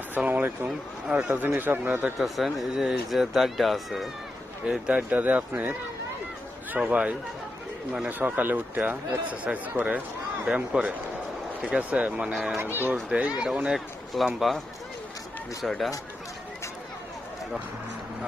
আসসালামু আলাইকুম। আর একটা জিনিস আপনারা দেখতেছেন, এই যে এই যে দাঁড়টা আছে, এই দাঁড়টাতে আপনি সবাই মানে সকালে উঠা এক্সারসাইজ করে, ব্যায়াম করে, ঠিক আছে? মানে দৌড় দেয়, এটা অনেক লম্বা বিষয়টা।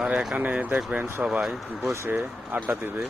আর এখানে দেখবেন সবাই বসে আড্ডা দিবে।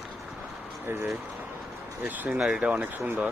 এই যে, এই সিনারিটা অনেক সুন্দর।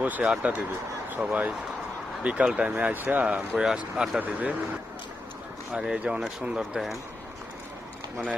বসে আড্ডা দিবে সবাই। বিকাল টাইমে আইসা বই আড্ডা দিবে। আর এই যে অনেক সুন্দর দেখেন। মানে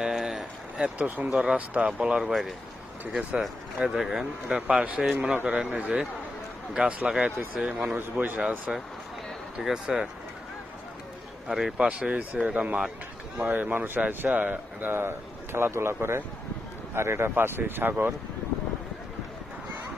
এত সুন্দর রাস্তা বলার বাইরে, ঠিক আছে? এই দেখেন, এটার পাশেই মনে করেন এই যে গাছ লাগাইতেছে, মানুষ বসে আছে, ঠিক আছে? আর এই পাশেই এটা মাঠ। মানে মানুষ আইসা এটা খেলাধুলা করে, আর এটা পাশেই সাগর।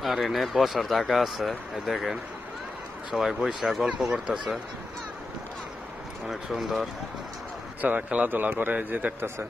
আর এনে বসার জায়গা আছে দেখেন। সবাই বৈশা গল্প করতেছে। অনেক সুন্দর। বাচ্চারা খেলাধুলা করে যে দেখতেছে।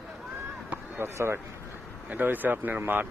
বাচ্চারা, এটা হচ্ছে আপনার মাঠ।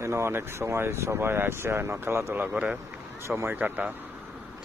এনে অনেক সময় সবাই আসে, এনে খেলাধুলা করে। সময় কাটা,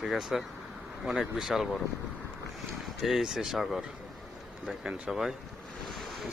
ঠিক আছে? অনেক বিশাল বড়। এই হচ্ছে সাগর। দেখেন সবাই,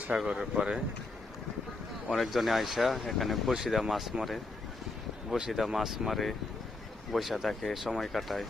সাগরের পরে। অনেকজনে আইসা, এখানে বসিদা মাছ মারে। বসিদা মাছ মারে। বৈশা থাকে সময় কাটায়।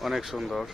অনেক সুন্দর।